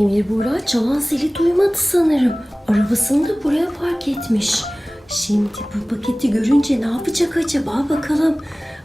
Emir Buğra çalan zili duymadı sanırım. Arabasını da buraya park etmiş. Şimdi bu paketi görünce ne yapacak acaba bakalım.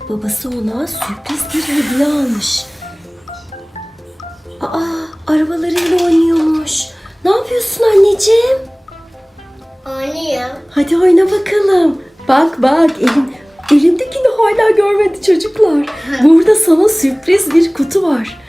Babası ona sürpriz bir hediye almış. Aa, arabalarıyla oynuyormuş. Ne yapıyorsun anneciğim? Oynuyor. Hadi oyna bakalım. Bak bak elim, elimdekini hala görmedi çocuklar. Burada sana sürpriz bir kutu var.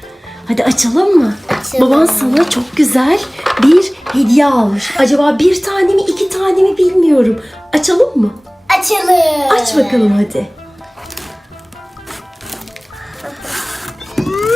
Hadi açalım mı? Açalım. Baban sana çok güzel bir hediye almış. Acaba bir tane mi iki tane mi bilmiyorum. Açalım mı? Açalım. Aç bakalım hadi.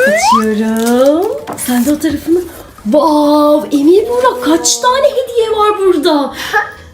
Açıyorum. Sen de o tarafını. Wow, Emir Burak kaç tane hediye var burada?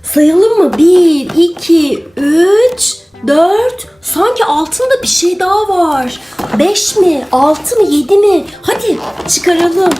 Sayalım mı? 1, 2, 3, 4. Sanki altında bir şey daha var. 5 mi? 6 mı? 7 mi? Hadi çıkaralım.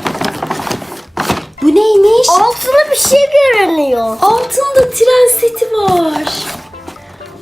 Bu neymiş? Altına bir şey görünüyor. Altında tren seti var.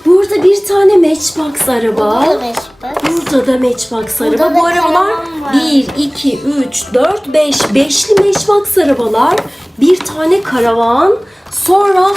Burada bir tane Matchbox araba. Evet bak. Burada da Matchbox araba. da Bu arabalar karavan var. 1, 2, 3, 4, 5. Beşli Matchbox arabalar. Bir tane karavan. Sonra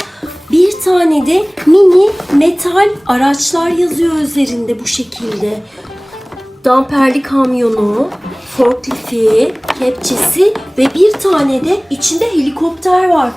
bir tane de mini metal araçlar yazıyor üzerinde bu şekilde. Damperli kamyonu, forklifti, kepçesi ve bir tane de içinde helikopter var.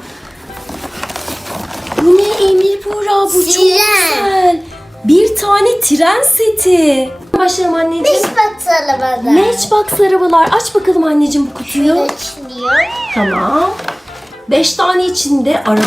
Bu ne Emir Buğra bu çok güzel. Bir tane tren seti. Başlayalım anneciğim. Batı arabada. Matchbox arabalar. Aç bakalım anneciğim bu kutuyu. Açılıyor. Tamam. Beş tane içinde araba.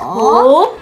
Hop.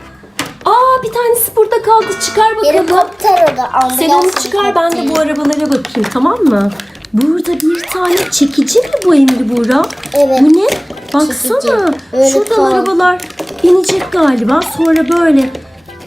Aa bir tanesi burada kaldı. Çıkar bakalım. Helikopter o da. ambulans Sen onu çıkar ben de bu helikopteri. arabalara bakayım tamam mı? Burada bir tane çekici mi bu Emir Buğra? Evet. Bu ne? Baksana. Öyle Şuradan kal. arabalar inecek galiba. Sonra böyle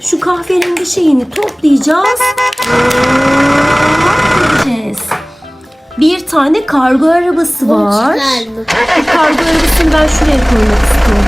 şu kahverengi şeyini toplayacağız. Gideceğiz. Bir tane kargo arabası var. Kargo arabasını ben şuraya koymak istiyorum.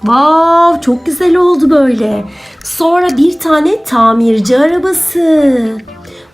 Wow, çok güzel oldu böyle. Sonra bir tane tamirci arabası.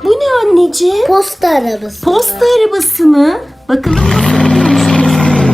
Bu ne anneciğim? Posta arabası. Posta arabası mı? Bakalım nasıl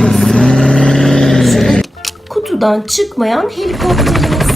posta arabası. Kutudan çıkmayan helikopterimiz.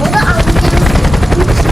O da ambulans.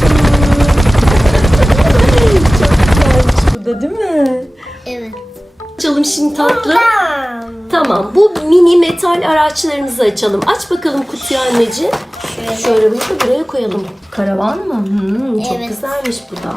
Çok güzelmiş bu da değil mi? Evet. Açalım şimdi tatlı. Tamam. Bu mini metal araçlarımızı açalım. Aç bakalım kutuyu anneciğim. Şu arabayı da buraya koyalım. Karavan mı? Hmm, çok Evet. güzelmiş bu da.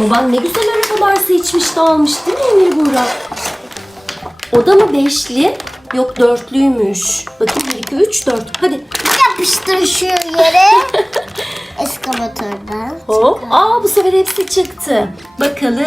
Baban ne güzel arabalar seçmiş de almış değil mi Emir Buğra? O da mı beşli? Yok dörtlüymüş. Bakayım 1, 2, 3, 4. Hadi Yapıştır şu yere. Eskavatörden. hop. Aa bu sefer hepsi çıktı. Bakalım.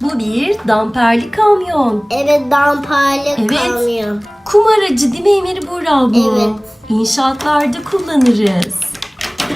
Bu bir damperli kamyon. Evet damperli Evet. kamyon. Kum aracı değil mi Emir Buğra bu? Evet. İnşaatlarda kullanırız.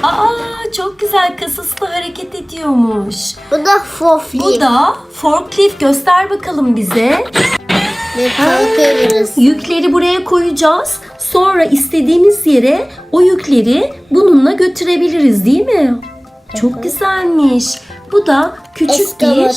Aa çok güzel kasası da hareket ediyormuş. Bu da fofli. Bu da forklift göster bakalım bize. Ve kalkıyoruz. Yükleri buraya koyacağız. Sonra istediğimiz yere o yükleri bununla götürebiliriz değil mi? Çok güzelmiş. Bu da küçük bir...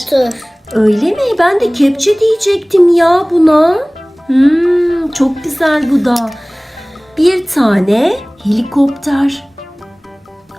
Öyle mi? Ben de kepçe diyecektim ya buna. Hmm, çok güzel bu da. Bir tane helikopter.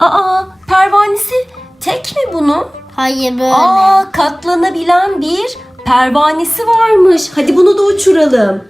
Aa, pervanesi tek mi bunun? Hayır böyle. Aa, katlanabilen bir pervanesi varmış. Hadi bunu da uçuralım.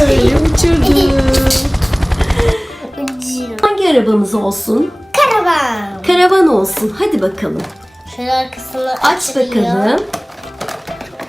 Böyle uçurdum. Hangi arabamız olsun? Karavan. Karavan olsun. Hadi bakalım. Şöyle arkasını Aç bakalım.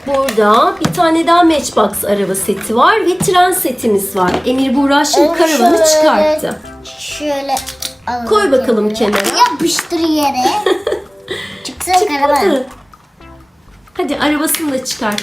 Burada bir tane daha Matchbox araba seti var ve tren setimiz var. Emir Buğra şimdi Onu karavanı şöyle- çıkarttı. Şöyle alalım Koy bakalım kenara. Yapıştır yere. Çıksın karavan. Çıkmadı. Hadi arabasını da çıkar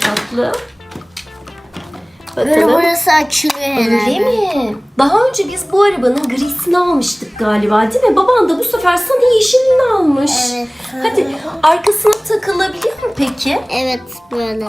tatlı. Böyle Bakalım. burası açılıyor herhalde. Öyle mi? Daha önce biz bu arabanın grisini almıştık galiba değil mi? Baban da bu sefer sana yeşilini almış. Evet. Hadi arkasına takılabiliyor mu peki? Evet böyle.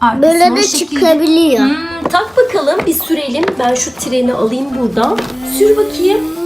Arkasına Böyle de şekilde- çıkabiliyor. Hmm, tak bakalım bir sürelim. Ben şu treni alayım buradan. Sür bakayım.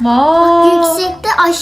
Vay. Yüksekte aş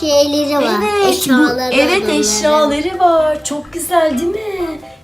şeyleri var. Evet, bu, Eşyaları var evet eşyaları var. Çok güzel değil mi?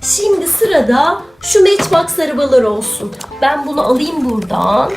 Şimdi sırada şu Matchbox arabalar olsun. Ben bunu alayım buradan.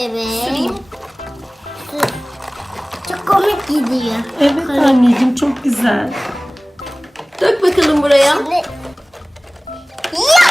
Evet. Süreyim. Çok komik gidiyor. Evet anneciğim çok güzel. Dök bakalım buraya. Şimdi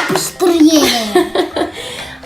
yapıştır yere.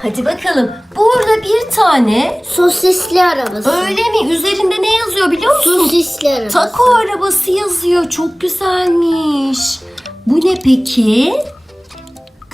Hadi bakalım. Burada bir tane Sosisli arabası. öyle mi? Üzerinde ne yazıyor biliyor musun? Sosisli arabası. Taco arabası yazıyor. Çok güzelmiş. Bu ne peki?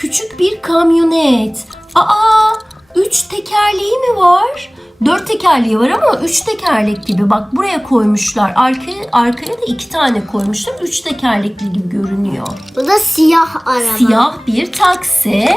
Küçük bir kamyonet. Aa, üç tekerleği mi var? Dört tekerleği var ama üç tekerlek gibi. Bak buraya koymuşlar. Arkaya, arkaya da iki tane koymuşlar. Üç tekerlekli gibi görünüyor. Bu da siyah araba. Siyah bir taksi.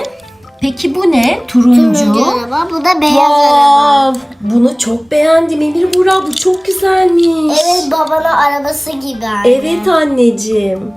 Peki bu ne? Turuncu. Turuncu araba. Bu da beyaz araba. Wow, bunu çok beğendim Emir Burak. Bu çok güzelmiş. Evet babanın arabası gibi. anne. Evet anneciğim.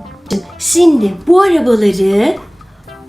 Şimdi bu arabaları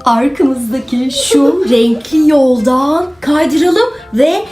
arkamızdaki şu renkli yoldan kaydıralım ve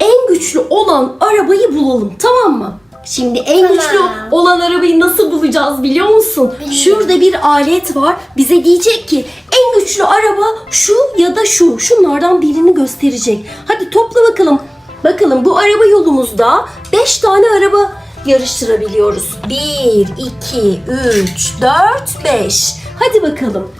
en güçlü olan arabayı bulalım tamam mı? Şimdi en Tamam. güçlü olan arabayı nasıl bulacağız biliyor musun? Biliyorum. Şurada bir alet var. Bize diyecek ki en güçlü araba şu ya da şu. Şunlardan birini gösterecek. Hadi topla bakalım. Bakalım bu araba yolumuzda 5 tane araba yarıştırabiliyoruz. 1, 2, 3, 4, 5. Hadi bakalım.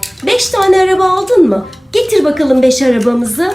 5 tane araba aldın mı? Getir bakalım 5 arabamızı.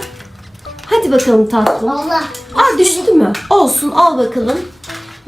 Hadi bakalım tatlım. Allah. Aa düştü mü? Olsun al bakalım.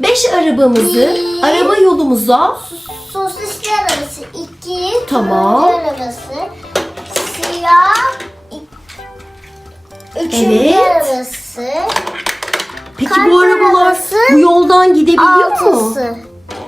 5 arabamızı Bir. araba yolumuza Sosisli arabası 2. Tamam. Turuncu arabası. Siyah. ik- Üçüncü Evet. arabası. Peki Kar bu arabalar arabası, bu yoldan gidebiliyor mu? Altısı.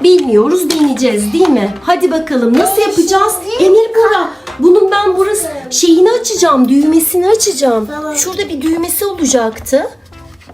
Bilmiyoruz, deneyeceğiz değil mi? Hadi bakalım nasıl yapacağız? Emir Bura, bunun ben burası şeyini açacağım, düğmesini açacağım. Tamam. Şurada bir düğmesi olacaktı.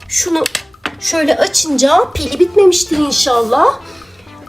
Şunu şöyle açınca pili bitmemiştir inşallah.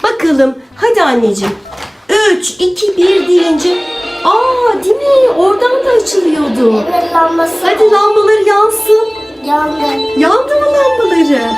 Bakalım. Hadi anneciğim. 3, 2, 1 deyince. Aa değil mi? Oradan da açılıyordu. Evet lambası. Hadi lambaları yansın. Yandı. Yandı mı lambaları?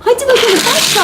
Hadi bakalım başla.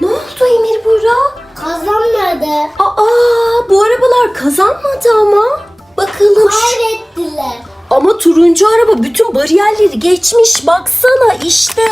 Ne oldu Emir Buğra? Bu arabalar kazanmadı ama. Bakalım. şu- Kaybettiler. Ama turuncu araba bütün bariyerleri geçmiş. Baksana işte.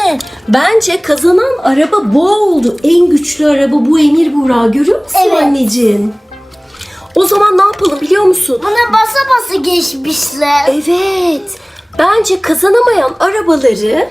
Bence kazanan araba bu oldu. En güçlü araba bu Emir Buğra. Görüyor musun Evet. anneciğim? O zaman ne yapalım biliyor musun? Buna basa basa geçmişler. Evet. Bence kazanamayan arabaları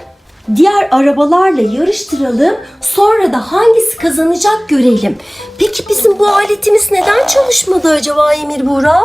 diğer arabalarla yarıştıralım. Sonra da hangisi kazanacak görelim. Peki bizim bu aletimiz neden çalışmadı acaba Emir Buğra?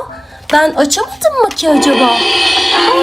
Ben açamadım mı ki acaba? Aa,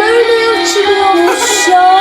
böyle açılıyormuş ya.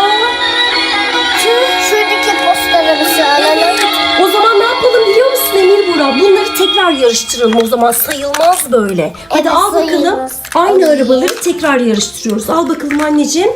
Şuradaki postalarımızı alalım. O zaman ne yapalım biliyor musun Emir Buğra? Bunları tekrar yarıştıralım o zaman sayılmaz böyle. Hadi Evet, al bakalım. sayılmaz. Aynı Alayım. arabaları tekrar yarıştırıyoruz. Al bakalım anneciğim.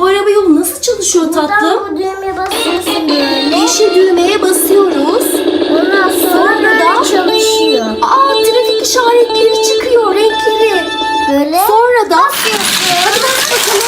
Bu araba yolu nasıl çalışıyor tatlım? Buradan bu düğmeye basıyorsun böyle. Yeşil düğmeye basıyoruz. Ondan sonra, da- çalışıyor. Aa trafik işaretleri çıkıyor renkleri. Böyle. Sonra da hadi bas bakalım.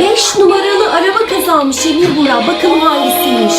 5 numaralı araba kazanmış Emir Burak. Bakalım hangisiymiş.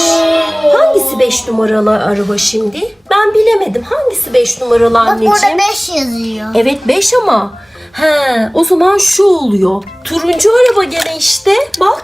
Hangisi 5 numaralı araba şimdi? Ben bilemedim. Hangisi 5 numaralı Bak anneciğim? burada 5 yazıyor. Evet 5 ama. He, o zaman şu oluyor. Turuncu araba gene işte. Bak.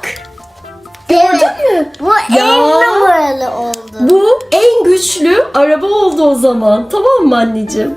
Gördün mü? Bu Ya. en numaralı oldu. Bu en güçlü araba oldu o zaman. Tamam mı anneciğim?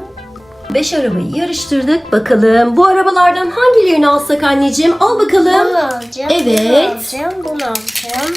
5 arabayı yarıştırdık. Bakalım bu arabalardan hangilerini alsak anneciğim? Al bakalım. Bunu alacağım. Evet. Bunu alacağım. Bunu alacağım.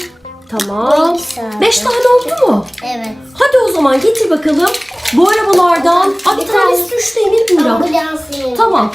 Tamam. 5 tane oldu mu? Evet. Hadi o zaman getir bakalım. Bu arabalardan... Aa, bir Bir tanesi tane- düştü Emir Burak. Ambulansın. Tamam.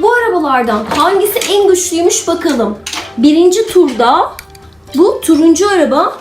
Bu arabalardan hangisi en güçlüymüş bakalım. Birinci turda bu turuncu araba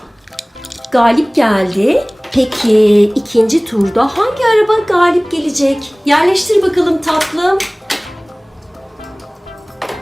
galip geldi. Peki ikinci turda hangi araba galip gelecek? Yerleştir bakalım tatlım.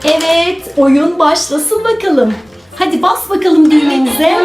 Evet, oyun başlasın bakalım. Hadi bas bakalım düğmemize.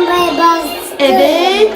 Evet.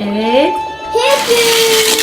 Evet. Happy.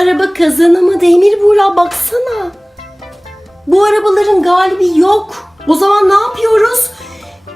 Araba kazanamadı Emir Buğra baksana. Bu arabaların galibi yok. O zaman ne yapıyoruz?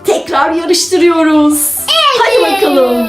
Tekrar yarıştırıyoruz. Hadi bakalım.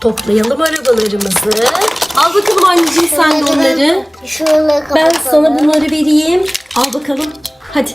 Toplayalım arabalarımızı. Al bakalım anneciğim sen de onları. Şöyle kapatalım. Ben sana bunları vereyim. Al bakalım. Hadi.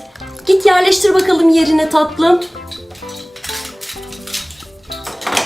Git yerleştir bakalım yerine tatlım.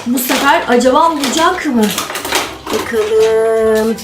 Bu sefer acaba olacak mı? Bakalım.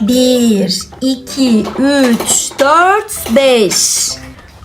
1, 2, 3, 4, 5.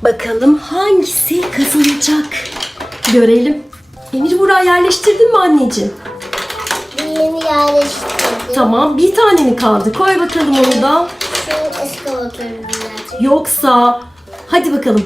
Bakalım hangisi kazanacak? Görelim. Emir buraya yerleştirdin mi anneciğim? Birini yerleştirdim. Tamam bir tane mi kaldı? Koy bakalım onu da. Şu eskavatörü düzelteceğim. Yoksa hadi bakalım.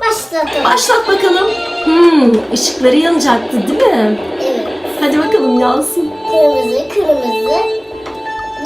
Başlatalım. Başlat bakalım. Hmm, ışıkları yanacaktı değil mi? Evet. Hadi bakalım yansın. Kırmızı, kırmızı.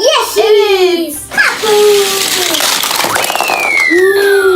Yeşil. Evet.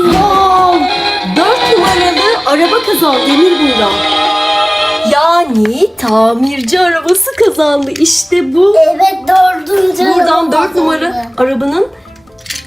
Wow. Dört numaralı araba kazandı Emir Buğra. Yani tamirci arabası kazandı. İşte bu. Evet dördüncü. Buradan dört numara arabanın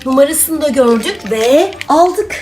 numarasını da gördük ve aldık.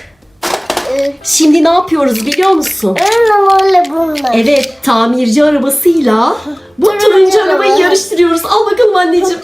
Evet. Şimdi ne yapıyoruz biliyor musun? En numaralı bunlar. Evet, tamirci arabasıyla bu Turuncu arabayı araba. yarıştırıyoruz. Al bakalım anneciğim.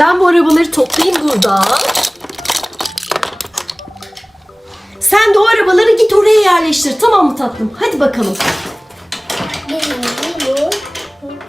Ben bu arabaları toplayayım burada. Sen de o arabaları git oraya yerleştir. Tamam mı tatlım? Hadi bakalım.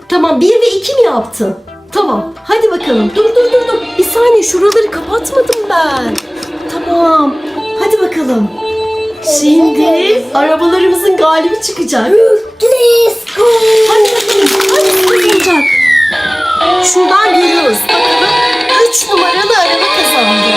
Tamam, bir ve iki mi yaptın? Tamam. Hadi bakalım. Dur dur dur dur. Bir saniye şuraları kapatmadım ben. Tamam. Hadi bakalım. Şimdi arabalarımızın galibi çıkacak. Let's go. Hadi bakalım. Hadi kazanacak. Şuradan görüyoruz. Bakalım. 3 numaralı araba kazandı.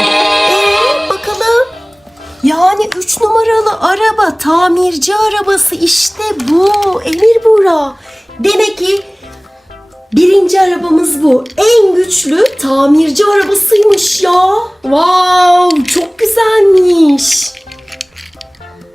Ee, bakalım. Yani 3 numaralı araba tamirci arabası işte bu. Emir Bura. Demek ki birinci arabamız bu. En güçlü tamirci arabasıymış ya. Wow çok güzelmiş.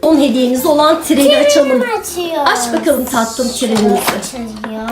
Son hediyemiz olan treni açalım. Açıyor. Aç bakalım tatlım trenimizi. Açılıyor.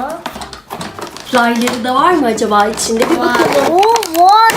Rayları da var mı acaba içinde? Bir bakalım. Oo var.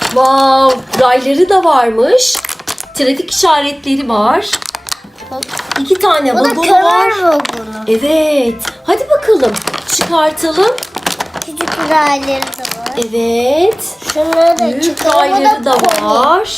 Wow, rayları da varmış. Trafik işaretleri var. İki tane Bu da vagonu var. kömür vagonu. Evet. Hadi bakalım. Çıkartalım. Küçük rayları da var. Evet. Şunları da Büyük çıkaralım. rayları da pony. var.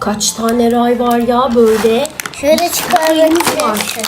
Kaç tane ray var ya böyle? Şöyle çıkarmak Rayımız var. için.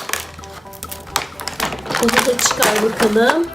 Onu da çıkar bakalım.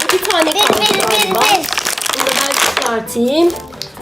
Şurada bir tane Bir, kaldı galiba. Bunu ben çıkartayım.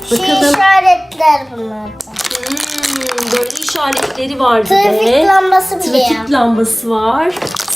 Şey Bakalım. işaretler bunlar. Hmm, böyle işaretleri var bir Trafik de. lambası bile. Trafik lambası var.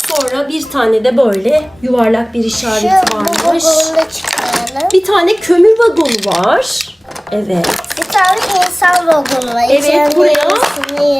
Sonra bir tane de böyle yuvarlak bir Şu işareti bu varmış. da çıkaralım. Bir tane kömür vagonu var. Evet. Bir tane insan vagonu var. Evet, İçeride buraya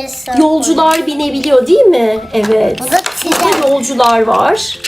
insan Yolcular binebiliyor değil mi? Evet. Bu da tren. Burada yolcular var.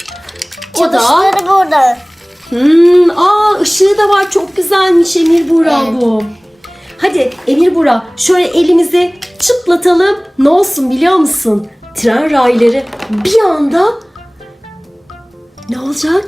O da burada. Hmm, aa ışığı da var. Çok güzelmiş Emir Bura Evet. bu. Hadi Emir Bura şöyle elimizi çıtlatalım. Ne olsun biliyor musun? Tren rayları bir anda ne olacak?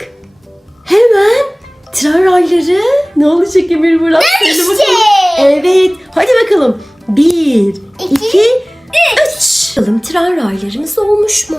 Hemen tren rayları ne olacak Emir Bura? Söyle bakalım. Dönüşecek. Evet. Hadi bakalım. Bir, iki, İki, üç. Bakalım tren raylarımız olmuş mu?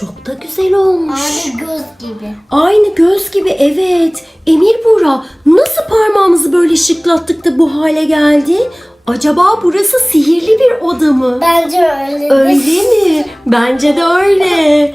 Çok da güzel olmuş. Abi göz gibi. Aynı göz gibi evet. Emir Buğra nasıl parmağımızı böyle şıklattık da bu hale geldi? Acaba burası sihirli bir oda mı? Bence öyle. Öyle mi? Bence de öyle.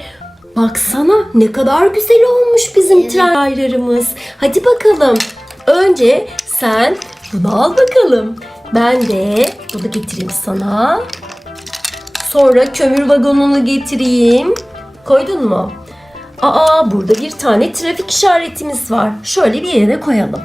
Baksana ne kadar güzel olmuş bizim Evet. tren raylarımız. Hadi bakalım. Önce sen bunu al bakalım. Ben de bunu getireyim sana. Sonra kömür vagonunu getireyim. Koydun mu? Aa burada bir tane trafik işaretimiz var. Şöyle bir yere koyalım.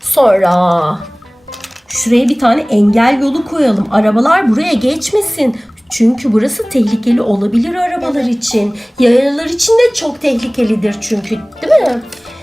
Sonra şuraya bir tane engel yolu koyalım. Arabalar buraya geçmesin. Çünkü burası tehlikeli olabilir arabalar için. Yayalar için de çok tehlikelidir çünkü değil mi?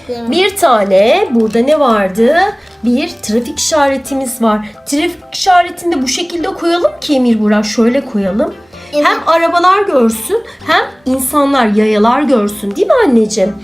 Evet. Bir tane burada ne vardı? Bir trafik işaretimiz var. Trafik işaretini de bu şekilde koyalım ki Emir Burak şöyle koyalım. Evet. Hem arabalar görsün hem insanlar yayalar görsün değil mi anneciğim?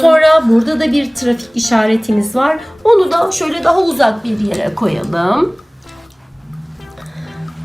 Sonra burada da bir trafik işaretimiz var. Onu da şöyle daha uzak bir yere koyalım.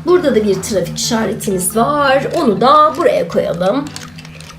Burada da bir trafik işaretimiz var. Onu da buraya koyalım.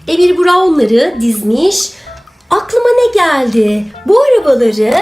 Emir Burak onları dizmiş. Aklıma ne geldi? Bu arabaları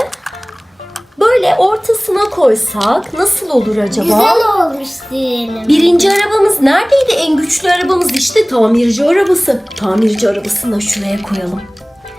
böyle ortasına koysak nasıl olur acaba? Güzel olmuş diyelim. Birinci arabamız neredeydi? En güçlü arabamız işte tamirci arabası. Tamirci arabasını da şuraya koyalım.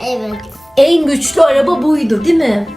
Evet. En güçlü araba buydu değil mi?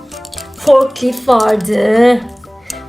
Forklift vardı.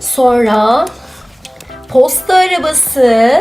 Sonra posta arabası.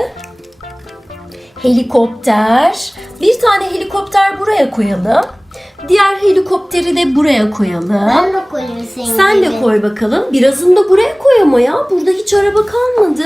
Helikopter. Bir tane helikopter buraya koyalım. Diğer helikopteri de buraya koyalım. Ben de koyayım senin Sen gibi. de koy bakalım. Birazını da buraya koy ama ya. Burada hiç araba kalmadı.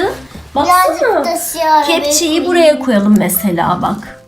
Baksana. Birazcık da siyah arabaya Kepçeyi koyayım. buraya koyalım mesela bak.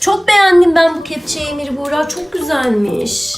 Çok beğendim ben bu kepçeyi Emir Buğra. Çok güzelmiş.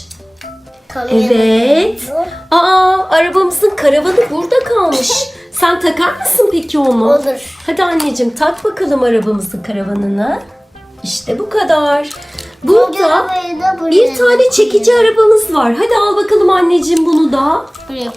Evet. Aa arabamızın karavanı burada kalmış. Sen takar mısın peki onu? Olur. Hadi anneciğim tak bakalım arabamızın karavanını. İşte bu kadar. Burada bir tane çekici arabamız var. Hadi al bakalım anneciğim bunu da.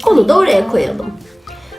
Onu da oraya koyalım.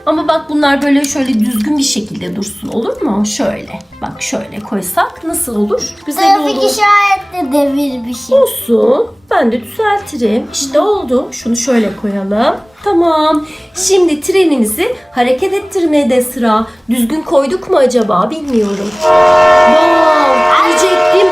Ama bak bunlar böyle şöyle düzgün bir şekilde dursun olur mu? Şöyle. Bak şöyle koysak nasıl olur? Güzel Trafik olur. işaretli devir bir şey. Olsun. Ben de düzeltirim. İşte oldu. Şunu şöyle koyalım. Tamam. Şimdi trenimizi hareket ettirmeye de sıra. Düzgün koyduk mu acaba? Bilmiyorum. Wow, diyecektim.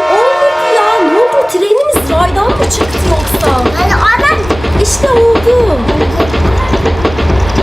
Raydan mı çıktı yoksa? Yani anan İşte oldu.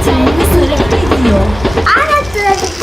Trenimiz hareket ediyor. anan trafik.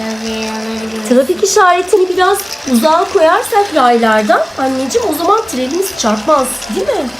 Yazıyaları Trafik işaretini biraz uzağa koyarsak raylardan anneciğim o zaman trenimiz çarpmaz değil mi?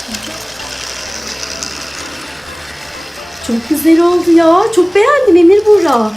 Çok güzel oldu ya. Çok beğendim Emir Buğra.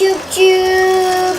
Çık çık.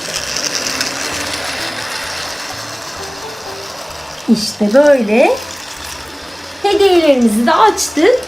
İşte böyle. Hediyelerimizi de açtık.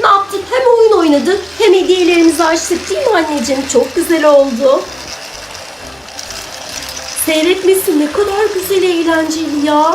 Ne yaptık? Hem oyun oynadık hem hediyelerimizi açtık değil mi anneciğim? Çok güzel oldu. Seyretmesi ne kadar güzel eğlenceli ya.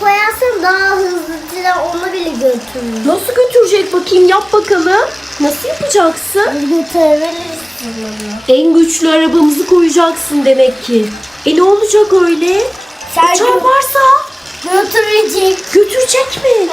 Koyarsam daha hızlı tren onu bile götürür. Nasıl götürecek bakayım yap bakalım. Nasıl yapacaksın? Götürebilirsin onu. En güçlü arabamızı koyacaksın demek ki. E ne olacak öyle? Sen Çarparsa Götürecek. götürecek mi?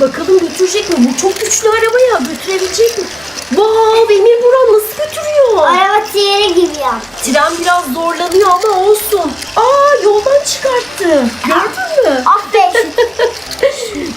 Bakalım götürecek mi? Bu çok güçlü araba ya götürebilecek mi? Wow Emir Buran nasıl götürüyor? Araba tiyeri gibi yap. Tren biraz zorlanıyor ama olsun. Aa yoldan çıkarttı. Gördün mü? Aferin.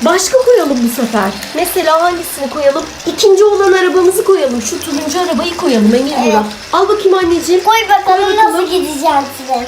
Başka koyalım bu sefer. Mesela hangisini koyalım? İkinci olan arabamızı koyalım. Şu turuncu arabayı koyalım Emir Evet. Buran. Al bakayım anneciğim. Koy bakalım Koy nasıl bakalım. gideceğim tren.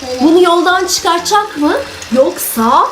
Şöyle. Bunu yoldan çıkartacak mı? Yoksa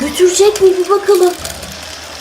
götürecek mi bir bakalım.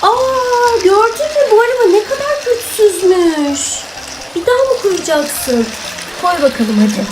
Aa gördün mü bu araba ne kadar güçsüzmüş. Bir koyacaksın? Koy bakalım hadi.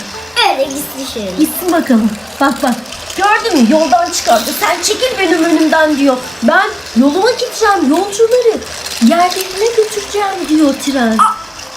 Öyle gitsin şöyle. Gitsin bakalım. Bak bak. Gördün mü? Yoldan çıkardı. Sen çekil benim önümden diyor. Ben yoluma gideceğim. Yolcuları yerlerine götüreceğim diyor tren.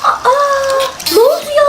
Aa, ne oldu ya?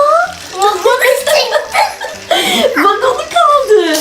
Vagonu kaldı.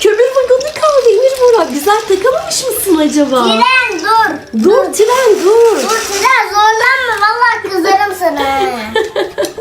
Kömür vagonu kaldı Emir Burak. Güzel takamamış mısın acaba? Tren dur. Dur tren dur. Dur tren zorlanma vallahi kızarım sana.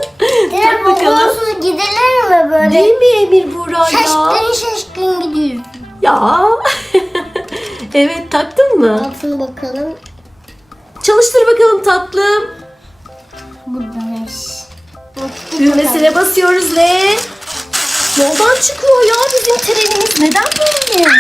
tren Tak bakalım. onsuz gidilir mi böyle? Değil mi Emir Burak ya? Şaşkın şaşkın gidiyorsun. Ya. evet taktın mı? Altına bakalım. Çalıştır bakalım tatlım. Buradaymış. Düğmesine basıyoruz ve yoldan çıkıyor ya bizim trenimiz. Neden böyle?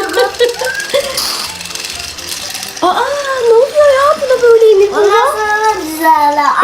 Aa ne oluyor ya buna böyle Emir Ondan sonra.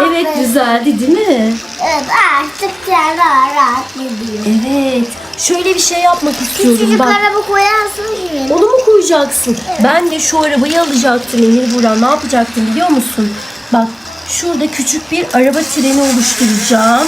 Evet güzeldi değil mi? Evet artık daha rahat gidiyor. Evet. Şöyle bir şey yapmak istiyorum Küçücük bak. araba koyarsın şöyle. Onu mu koyacaksın? Ben de şu arabayı alacaktım Emir Buran. Ne yapacaktım biliyor musun? Bak şurada küçük bir araba treni oluşturacağım.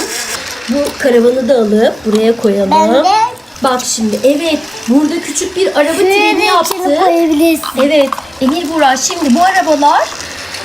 Bu karavanı da alıp buraya koyalım. Ben de Bak şimdi evet burada küçük bir araba treni koyabilirsin. Evet Emir Burak şimdi bu arabalar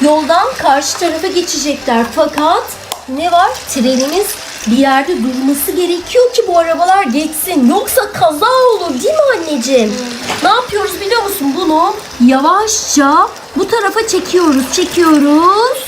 yoldan karşı tarafa geçecekler. Fakat ne var? Trenimiz bir yerde durması gerekiyor ki bu arabalar geçsin. Yoksa kaza olur değil mi anneciğim? Ne yapıyoruz biliyor musun? Bunu yavaşça bu tarafa çekiyoruz, çekiyoruz.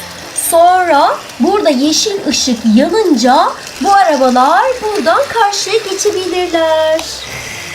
Sonra burada yeşil ışık yanınca bu arabalar buradan karşıya geçebilirler.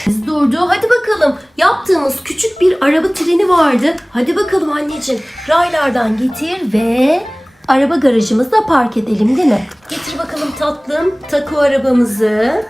Biz durdu. Hadi bakalım. Yaptığımız küçük bir araba treni vardı. Hadi bakalım anneciğim. Raylardan getir ve araba garajımızda park edelim değil mi? Getir bakalım tatlım taku arabamızı.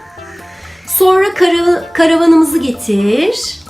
Sonra kara- karavanımızı getir.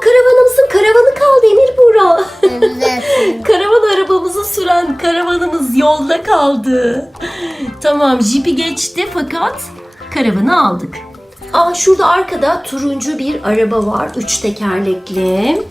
Karavanımızın karavanı kaldı Emir Buğra. Evet. Karavan arabamızı süren karavanımız yolda kaldı. Tamam jipi geçti fakat karavanı aldık. Aa şurada arkada turuncu bir araba var. Üç tekerlekli.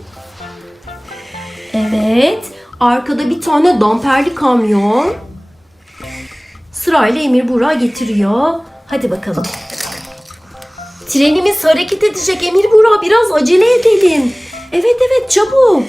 Evet. Arkada bir tane damperli kamyon. Sırayla Emir Burak getiriyor. Hadi bakalım. Trenimiz hareket edecek Emir Burak. Biraz acele edelim. Evet evet çabuk.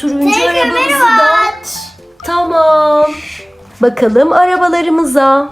Turuncu Teyze arabamızı da... Tamam. Bakalım arabalarımıza.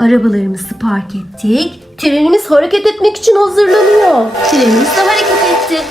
Arabalarımızı park ettik. Trenimiz hareket etmek için hazırlanıyor. Trenimiz de hareket etti.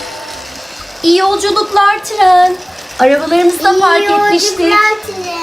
İyi yolculuklar tren. Arabalarımızı da park etmiştik.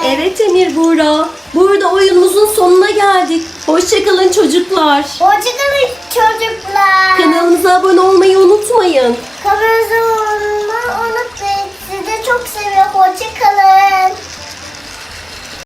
Evet Emir Buğra. Burada oyunumuzun sonuna geldik. Hoşçakalın çocuklar. Hoşçakalın çocuklar. Kanalımıza abone olmayı unutmayın. Kanalımıza abone olmayı unutmayın. Sizi çok seviyorum. Hoşçakalın.